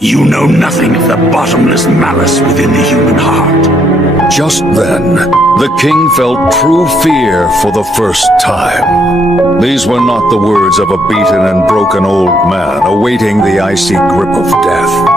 You know nothing of the bottomless malice within the human heart. Just then, the king felt true fear for the first time. These were not the words of a beaten and broken old man awaiting the icy grip of death.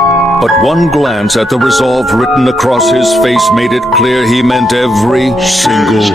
But one glance at the resolve written across his face made it clear he meant every single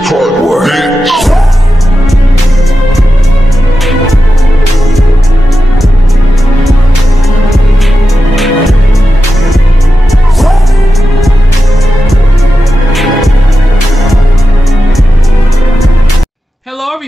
word.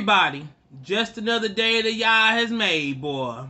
Everybody. Just another day that Yah has made, boy.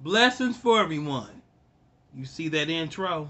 Blessings for everyone. You see that intro?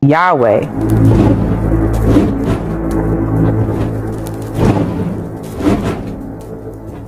Yahweh.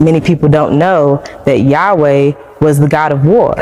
Many people don't know that Yahweh was the God of war.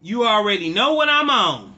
You already know what I'm on.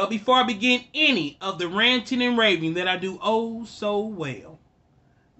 But before I begin any of the ranting and raving that I do oh so well,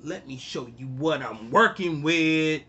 let me show you what I'm working with.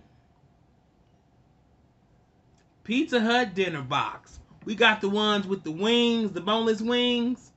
Pizza Hut dinner box. We got the ones with the wings, the boneless wings,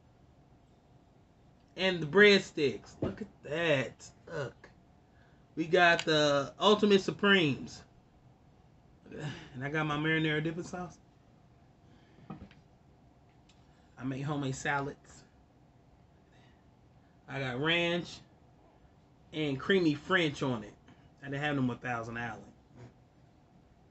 and the breadsticks. Look at that. Look. We got the Ultimate Supremes. And I got my marinara dipping sauce. I make homemade salads. I got ranch and creamy French on it. I didn't have them a Thousand Island.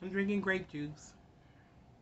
I'm drinking grape juice.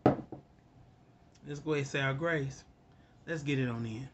Let's go ahead and say our grace. Let's get it on in.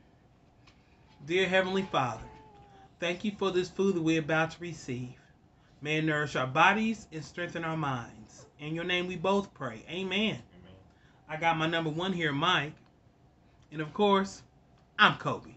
Dear Heavenly Father, thank you for this food that we're about to receive. May it nourish our bodies and strengthen our minds. In your name we both pray. Amen. I got my number one here, Mike. And of course, I'm Kobe.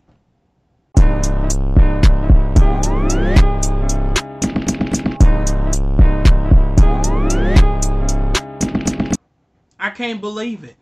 I can't believe it.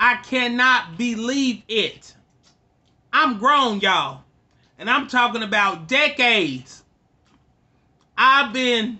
I cannot believe it. I'm grown, y'all. And I'm talking about decades. I've been.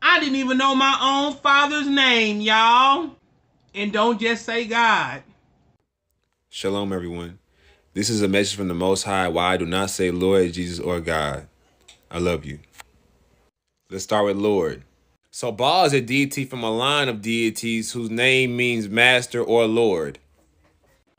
I didn't even know my own father's name, y'all. And don't just say God. Shalom, everyone. This is a message from the Most High why I do not say Lord, Jesus, or God. I love you. Let's start with Lord. So Baal is a deity from a line of deities whose name means master or lord.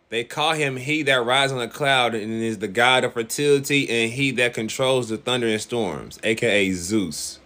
They call him he that rides on a cloud and is the god of fertility and he that controls the thunder and storms, aka Zeus.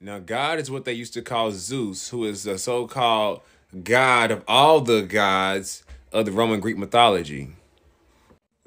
Now God is what they used to call Zeus, who is the so-called god of all the gods of the Roman Greek mythology.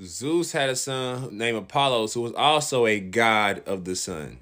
Zeus had a son named Apollos who was also a god of the sun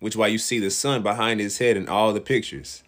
which is why you see the sun behind his head in all the pictures.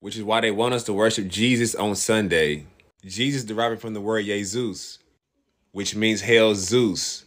Which is why they want us to worship Jesus on Sunday. Jesus deriving from the word Jesus, which means hail Zeus.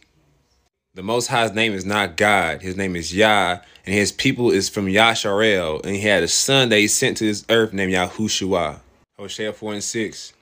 The Most High's name is not God. His name is Yah, and his people is from Yasharel, and he had a son that he sent to this earth named Yahushua. Hosea 4 and 6.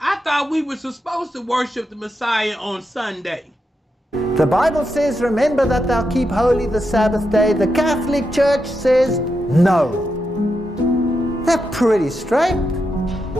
I thought we were supposed to worship the Messiah on Sunday. The Bible says, remember that thou keep holy the Sabbath day. The Catholic Church says, no. They're pretty straight.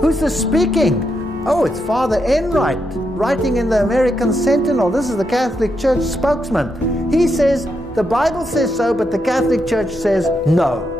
Who's this speaking? Oh, it's Father Enright, writing in the American Sentinel. This is the Catholic Church spokesman. He says, the Bible says so, but the Catholic Church says no.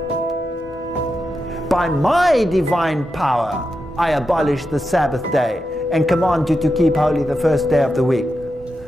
By my divine power, I abolish the Sabbath day and command you to keep holy the first day of the week.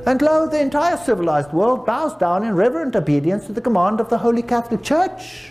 And lo, the entire civilized world bows down in reverent obedience to the command of the Holy Catholic Church.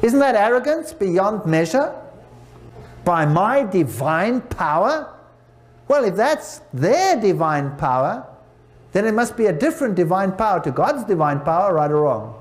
Isn't that arrogance beyond measure? By my divine power? Well, if that's their divine power, then it must be a different divine power to God's divine power, right or wrong.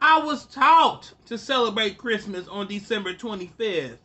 I was taught to celebrate Christmas on December 25th.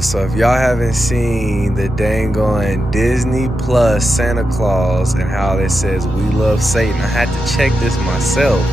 So if y'all haven't seen the dang on Disney Plus Santa Claus and how it says we love Satan, I had to check this myself.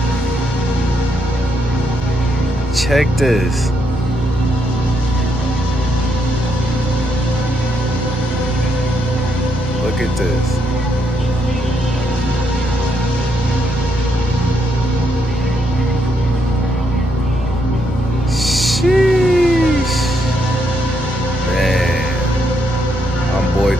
Check this. Look at this.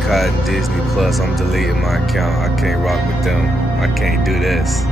Boycotting Disney Plus. I'm deleting my account. I can't rock with them. I can't do this.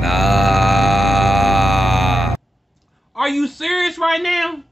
Nah. Are you serious right now?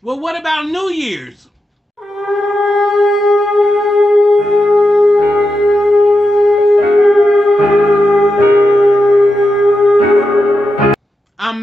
Well, what about New Year's?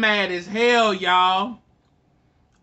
Mad as hell, y'all.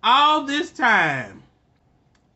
All this time,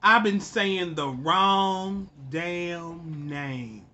I've been saying the wrong damn name.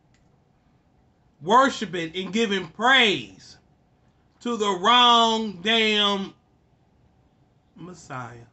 Worshiping and giving praise to the wrong damn Messiah.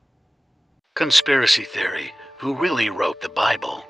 Conspiracy theory. Who really wrote the Bible?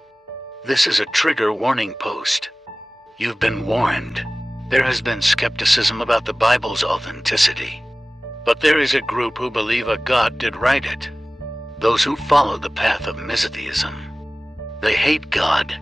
This is a trigger warning post. You've been warned. There has been skepticism about the Bible's authenticity. But there is a group who believe a God did write it. Those who follow the path of Misotheism. They hate God.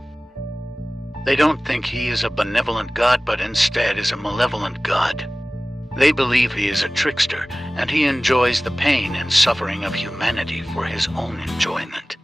They don't think he is a benevolent God, but instead is a malevolent God. They believe he is a trickster, and he enjoys the pain and suffering of humanity for his own enjoyment.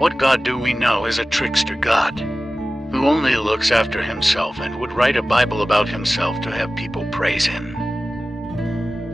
What God do we know is a trickster God, who only looks after himself and would write a Bible about himself to have people praise him.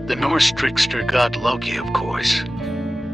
The Norse trickster god Loki, of course.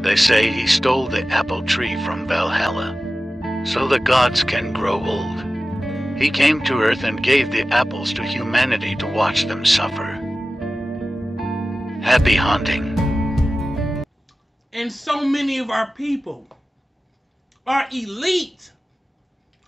They say he stole the apple tree from Valhalla, so the gods can grow old. He came to Earth and gave the apples to humanity to watch them suffer. Happy hunting. And so many of our people, our elite,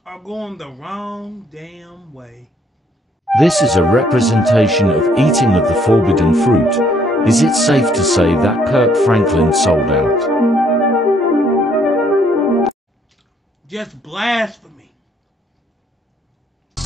are going the wrong damn way. This is a representation of eating of the forbidden fruit. Is it safe to say that Kirk Franklin sold out? Just blasphemy.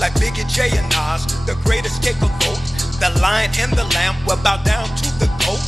Like Biggie J and Nas, the great escape of vote. The lion and the lamb will bow down to the goat.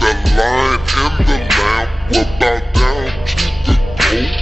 The lion and the lamb will bow down to the goat.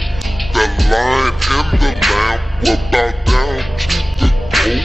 The lion and the lamb will bow down to the goat.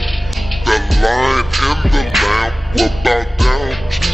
The lion and the lamb will bow down to the goat.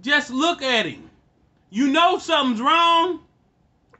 Just look at him. You know something's wrong.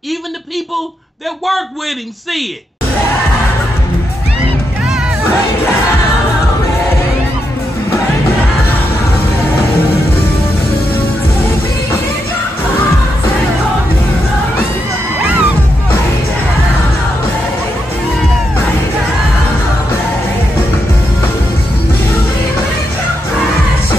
Even the people that work with him see it.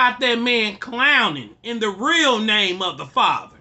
Got that man clowning in the real name of the Father.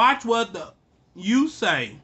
Watch what the you say.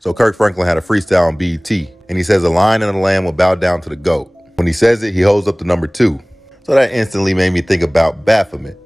So Kirk Franklin had a freestyle on BET, and he says the lion and the lamb will bow down to the goat. When he says it, he holds up the number two. So that instantly made me think about Baphomet.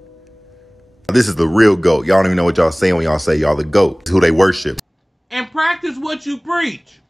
This is the real goat. Y'all don't even know what y'all saying when y'all say y'all the goat. It's who they worship. And practice what you preach.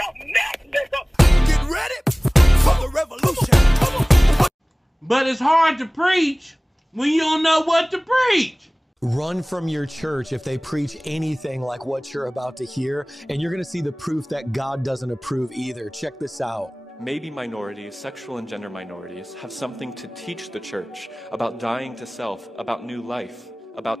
Hard to preach when you don't know what to preach. Run from your church if they preach anything like what you're about to hear, and you're going to see the proof that God doesn't approve either. Check this out. Maybe minorities, sexual and gender minorities, have something to teach the church about dying to self, about new life, about.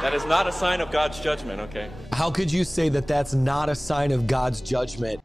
That is not a sign of God's judgment, okay? How could you say that that's not a sign of God's judgment?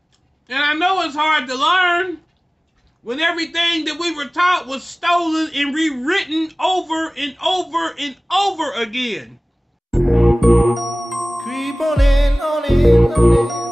And I know it's hard to learn when everything that we were taught was stolen and rewritten over and over and over again. Creep on in, on in, on in.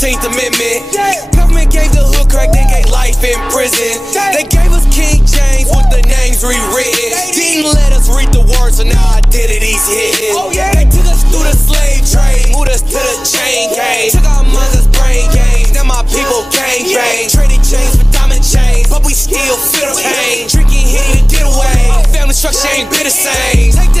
16th Amendment. Yeah. Government gave the hood crack, they gave life in prison. Yeah. They gave us King James with the names rewritten. Didn't let us read the words, so now identity's hidden. Oh, yeah. They took us through the slave trade, moved us to the chain gang. Took our mother's brain games, now my people gang bang. Traded chains for diamond chains, but we still feel the pain. Drinking hitting to get away, our family structure ain't been the same. Take the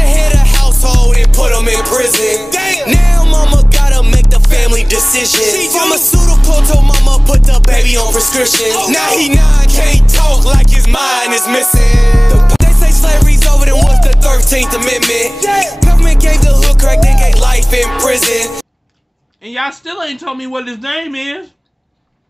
head of household and put them in prison decision. Pharmaceutical told mama put the baby on prescription. Now he nine, can't talk like his mind is missing. They say slavery's over, then what's the 13th Amendment? Government gave the hood crack, they gave life in prison. And y'all still ain't told me what his name is.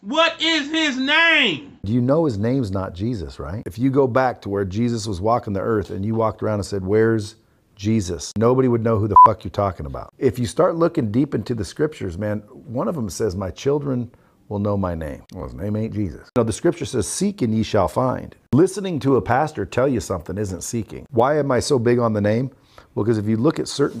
What is his name? You know his name's not Jesus, right? If you go back to where Jesus was walking the earth and you walked around and said, Where's Jesus? Nobody would know who the fuck you're talking about. If you start looking deep into the scriptures, man, one of them says, My children will know my name. Well, his name ain't Jesus. No, the scripture says, Seek and ye shall find. Listening to a pastor tell you something isn't seeking. Why am I so big on the name? Well, because if you look at certain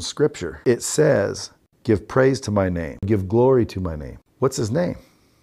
scripture, it says, Give praise to my name, give glory to my name. What's his name?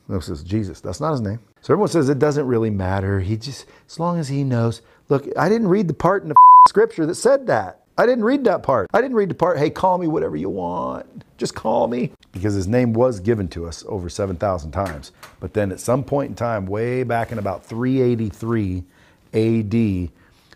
No, it says Jesus. That's not his name. So everyone says it doesn't really matter. He just, as long as he knows. Look, I didn't read the part in the scripture that said that. I didn't read that part. I didn't read the part, hey, call me whatever you want. Just call me. Because his name was given to us over 7,000 times. But then at some point in time, way back in about 383 AD,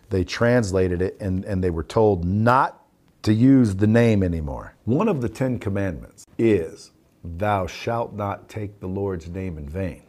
they translated it and, and they were told not to use the name anymore. One of the Ten Commandments is, Thou shalt not take the Lord's name in vain.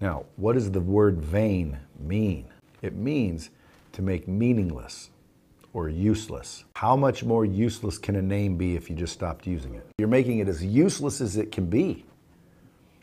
Now, what does the word vain mean? It means to make meaningless or useless. How much more useless can a name be if you just stopped using it? You're making it as useless as it can be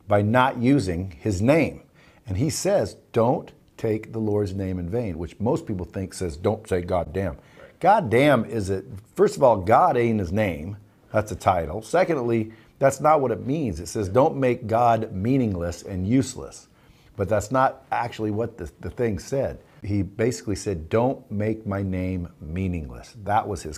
by not using his name. And he says, don't take the Lord's name in vain, which most people think says, don't say God damn. God damn is it, first of all, God ain't his name. That's a title. Secondly, that's not what it means. It says, don't make God meaningless and useless. But that's not actually what the, the thing said. He basically said, don't make my name meaningless. That was his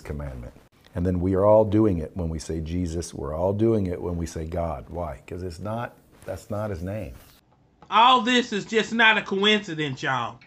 commandment. And then we are all doing it when we say Jesus. We're all doing it when we say God. Why? Because it's not, that's not his name. All this is just not a coincidence, y'all.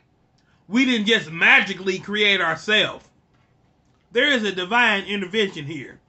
We didn't just magically create ourselves. There is a divine intervention here.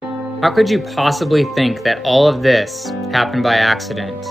How could you possibly think that all of this happened by accident?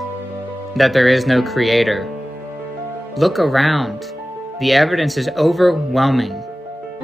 That there is no creator? Look around. The evidence is overwhelming.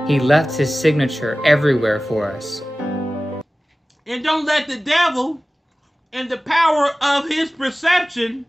He left his signature everywhere for us. And don't let the devil and the power of his perception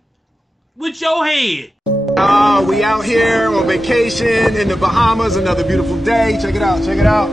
with your head. Uh, we out here on vacation in the Bahamas. Another beautiful day. Check it out. Check it out.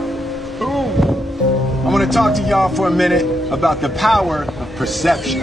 Boom. I want to talk to y'all for a minute about the power of perception.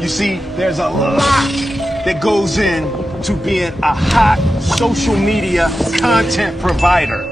You see, there's a lot that goes in to being a hot social media content provider.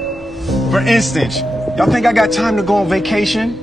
For instance, y'all think I got time to go on vacation?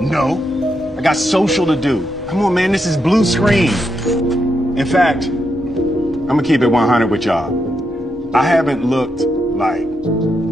No. I got social to do. Come on, man, this is blue screen. In fact, I'm gonna keep it 100 with y'all. I haven't looked like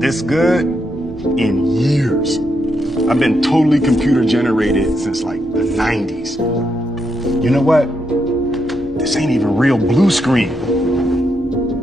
this good in years. I've been totally computer generated since like the 90s. You know what? This ain't even real blue screen.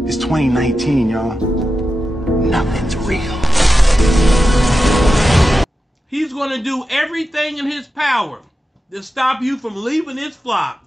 It's 2019, y'all. Nothing's real. He's going to do everything in his power to stop you from leaving his flock.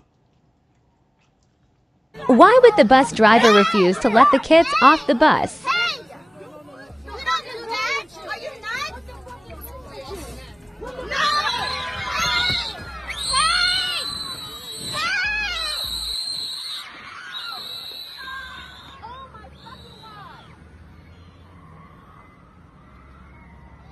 Why would the bus driver refuse to let the kids off the bus?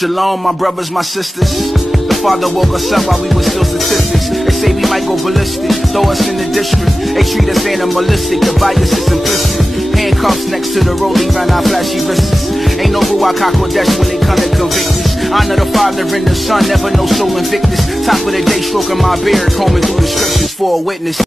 Shalom, my brothers, my sisters. The Father woke us up while we were still statistics. They say we might go ballistic, throw us in the district. They treat us animalistic, the bias is implicit. Handcuffs next to the rolling round our flashy wrists. Ain't no Ruach HaKodesh when they come to convict us. Honor the Father and the Son, never no soul invictus. Top of the day, stroking my beard, combing through the scriptures for a witness.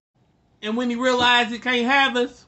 And when he realizes he can't have us,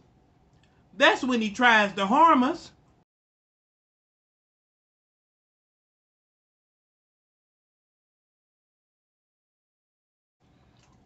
that's when he tries to harm us.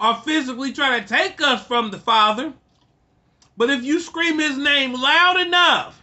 Or physically trying to take us from the Father. But if you scream his name loud enough,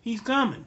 he's coming.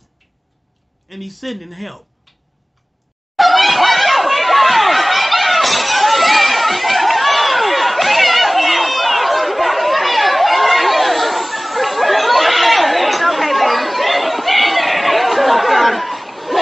And he's sending help.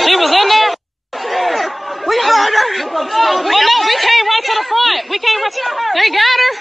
She was in there? We heard her. Oh no, we came right to the front. We came right to They got her.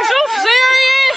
Is you serious?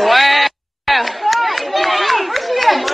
Wow.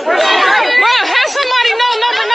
Bro, have somebody know number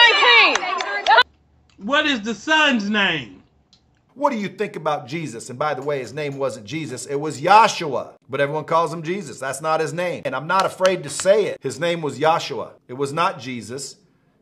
19. What is the son's name? What do you think about Jesus? And by the way, his name wasn't Jesus, it was Yahshua. But everyone calls him Jesus. That's not his name. And I'm not afraid to say it. His name was Yahshua. It was not Jesus.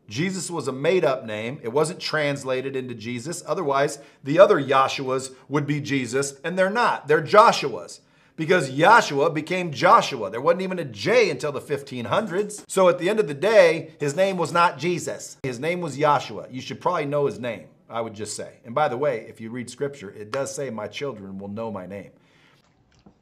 Jesus was a made up name. It wasn't translated into Jesus. Otherwise, the other Yahshuas would be Jesus, and they're not. They're Joshua's. Because Yahshua became Joshua. There wasn't even a J until the 1500s. So at the end of the day, his name was not Jesus. His name was Yahshua. You should probably know his name, I would just say. And by the way, if you read scripture, it does say, My children will know my name.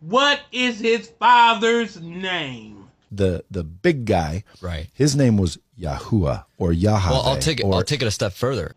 What is his father's name? The the big guy, right? His name was Yahuwah or Yahweh. Well, I'll take it. or- I'll take it a step further.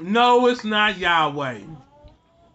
No, it's not Yahweh.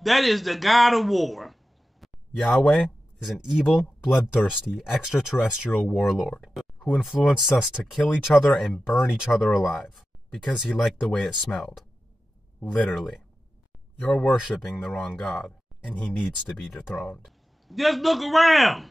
That is the God of war. Yahweh is an evil, bloodthirsty, extraterrestrial warlord who influenced us to kill each other and burn each other alive because he liked the way it smelled. Literally. You're worshiping the wrong God, and he needs to be dethroned. Just look around.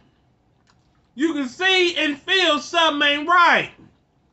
You can see and feel something ain't right.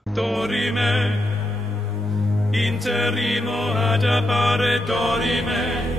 Dorime, interimo ad appare dorime.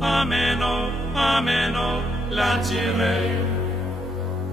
Ameno, ameno, lancire,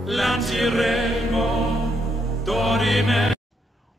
lanciremo, dorime.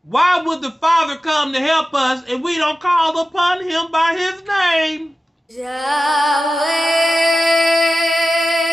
Why would the Father come to help us if we don't call upon him by his name? Yahweh, Yahweh.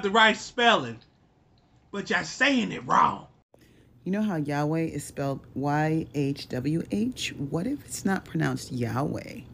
Have the right spelling, but y'all saying it wrong. You know how Yahweh is spelled Y H W H? What if it's not pronounced Yahweh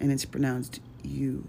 and it's pronounced you?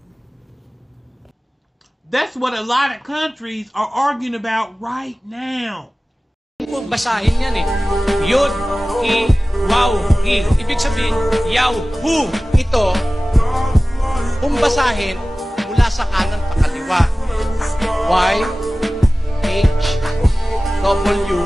That's what a lot of countries are arguing about right now. mo basahin yan eh. Yod, i, wow, i. Ibig sabihin, yaw, hu. Ito, kung basahin, mula sa kanan pa kaliwa. Y, H, W,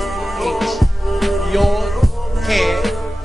H. Yod, he,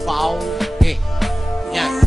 wow, he. Yan.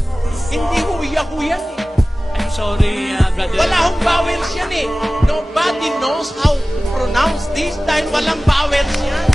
Hindi huya-hu yan eh. I'm sorry, uh, brother. Wala hong vowels yan eh. Nobody knows how to pronounce this dahil walang vowels yan.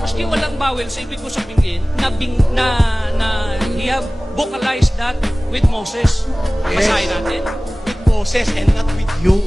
Maski walang vowels, ibig ko sabihin, na, bing, na, na, he have vocalized that with Moses. Basahin natin. With Moses and not with you.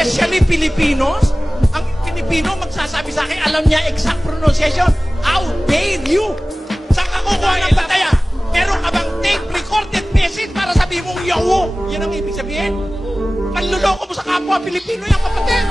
Especially Filipinos. Ang Pilipino magsasabi sa akin, alam niya exact pronunciation. How dare you? Saan ka kukuha ng bataya? Meron ka bang tape recorded message para sabihin mong yawo? Yan ang ibig sabihin. Manluloko mo sa kapwa Pilipino yung kapatid.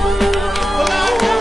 Wala yan.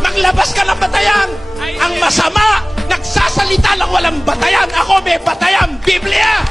Maglabas ka ng batayan! Ang masama, nagsasalita lang walang batayan. Ako may batayan, Biblia!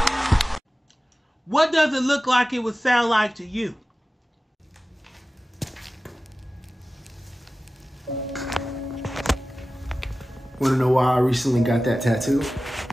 What does it look like it would sound like to you? Want to know why I recently got that tattoo?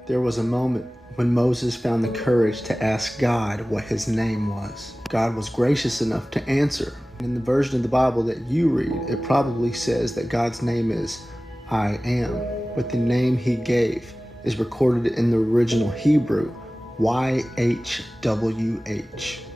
There was a moment when Moses found the courage to ask God what his name was. God was gracious enough to answer. In the version of the Bible that you read, it probably says that God's name is I am, but the name he gave is recorded in the original Hebrew YHWH.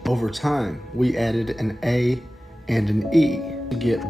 Over time, we added an A and an E to get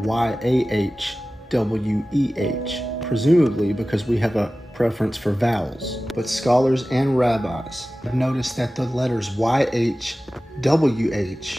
YAHWEH, presumably because we have a preference for vowels. But scholars and rabbis have noticed that the letters YHWH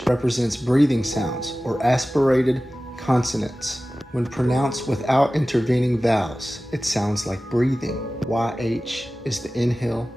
represents breathing sounds or aspirated consonants. When pronounced without intervening vowels, it sounds like breathing. YH is the inhale,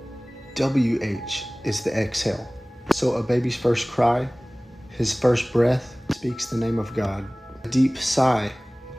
WH is the exhale. So a baby's first cry, his first breath speaks the name of God. A deep sigh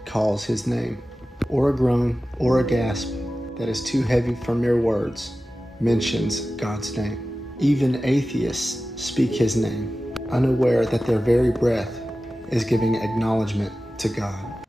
calls his name, or a groan or a gasp that is too heavy for mere words mentions God's name. Even atheists speak his name, unaware that their very breath is giving acknowledgement to God.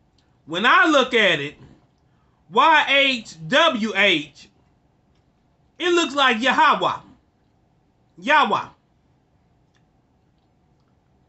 When I look at it, YHWH, it looks like Yahweh. Yahweh.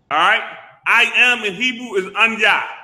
All right? I am in Hebrew is Anya.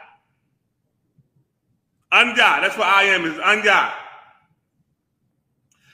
Anya. That's what I am is Anya.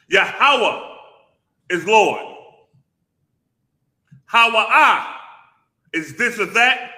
Yahweh is Lord. Hawa'ah is this or that.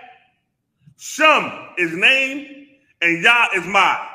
Shem is name, and Yah is my.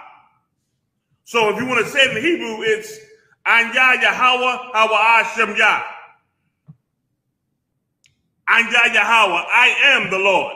So if you want to say it in Hebrew, it's Anya Yahweh Hawa'ah Shem Yah. Anya Yahweh, I am the Lord.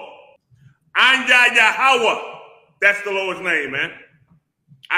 Anya Yahweh, that's the Lord's name, man.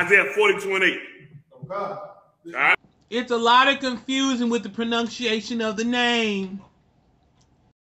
Isaiah 42 and 8. All right? It's a lot of confusion with the pronunciation of the name.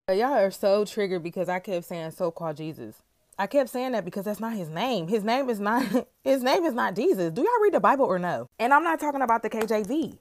Y'all are so triggered because I kept saying so-called Jesus. I kept saying that because that's not his name. His name is not his name is not Jesus. Do y'all read the Bible or no? And I'm not talking about the KJV.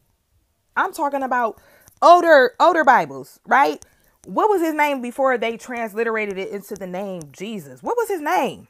I'm talking about older older Bibles, right? What was his name before they transliterated it into the name Jesus? What was his name?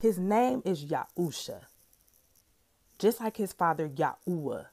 His name is Yahusha. Just like his father Yahuwah.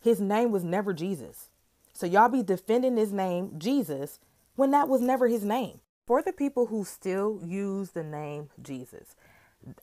His name was never Jesus. So y'all be defending his name, Jesus, when that was never his name. For the people who still use the name Jesus,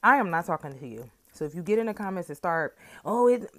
I am not talking to you. So if you get in the comments and start, oh, it,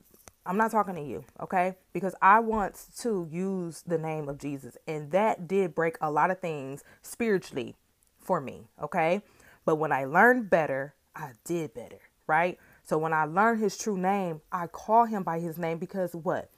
I'm not talking to you, okay? Because I want to use the name of Jesus. And that did break a lot of things spiritually for me, okay? But when I learned better, I did better, right? So when I learn his true name, I call him by his name because what?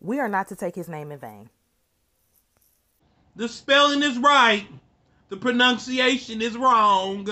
We are not to take his name in vain. The spelling is right. The pronunciation is wrong.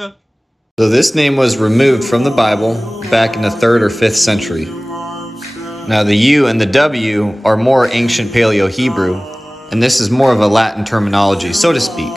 So this name was removed from the Bible back in the 3rd or 5th century. Now the U and the W are more ancient Paleo Hebrew, and this is more of a Latin terminology, so to speak.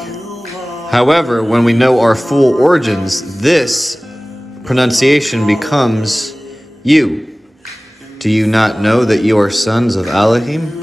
However, when we know our full origins, this pronunciation becomes you. Do you not know that you are sons of Elohim?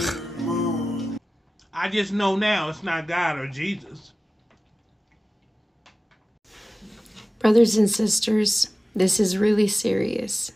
I just know now it's not God or Jesus. Brothers and sisters, this is really serious.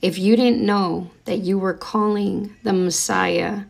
If you didn't know that you were calling the Messiah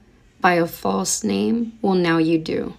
by a false name, well, now you do.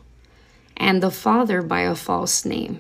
And the Father by a false name.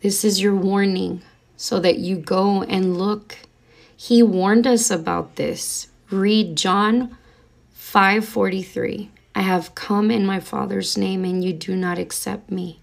This is your warning so that you go and look. He warned us about this. Read John 5:43. I have come in my Father's name and you do not accept me.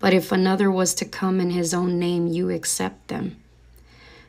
But if another was to come in his own name, you accept them.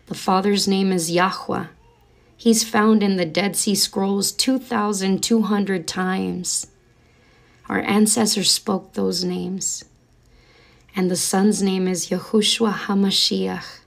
The Father's name is Yahweh. He's found in the Dead Sea Scrolls 2,200 times. Our ancestors spoke those names. And the Son's name is Yahushua HaMashiach.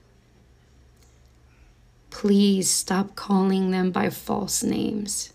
Please stop calling them by false names.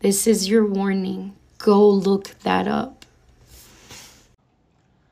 This is your warning. Go look that up.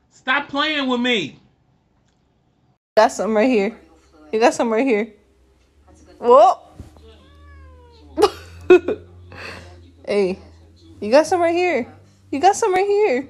Stop playing with me. Got some right here. You got some right here. Whoa. hey, you got some right here. You got some right here.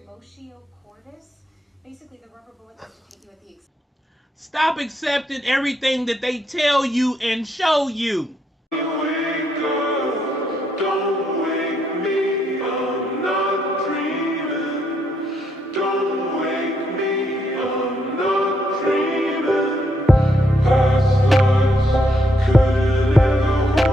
Stop accepting everything that they tell you and show you.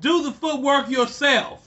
Do the footwork yourself.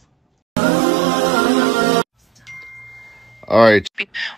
All right.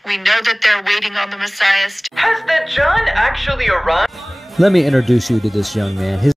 We know that they're waiting on the Messiah. Has that John actually arrived? Let me introduce you to this young man. His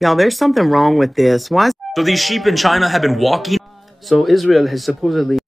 Y'all, there's something wrong with this. Why? So these sheep in China have been walking. So Israel has supposedly.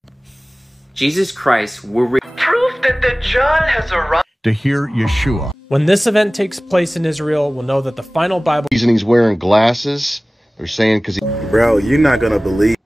Jesus Christ will. Re- Proof that the John has arrived. To hear Yeshua. When this event takes place in Israel, we'll know that the final Bible. reason he's wearing glasses. They're saying because he. Bro, you're not gonna believe.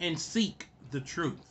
And seek the truth.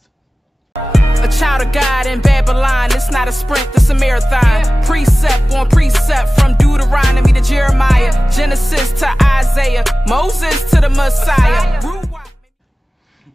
A child of God in Babylon, it's not a sprint, it's a marathon. Precept on precept from Deuteronomy to Jeremiah, Genesis to Isaiah, Moses to the Messiah.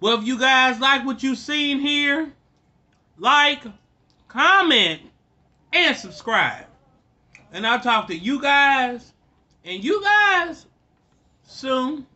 Well, if you guys like what you've seen here, like, comment, and subscribe. And I'll talk to you guys and you guys soon.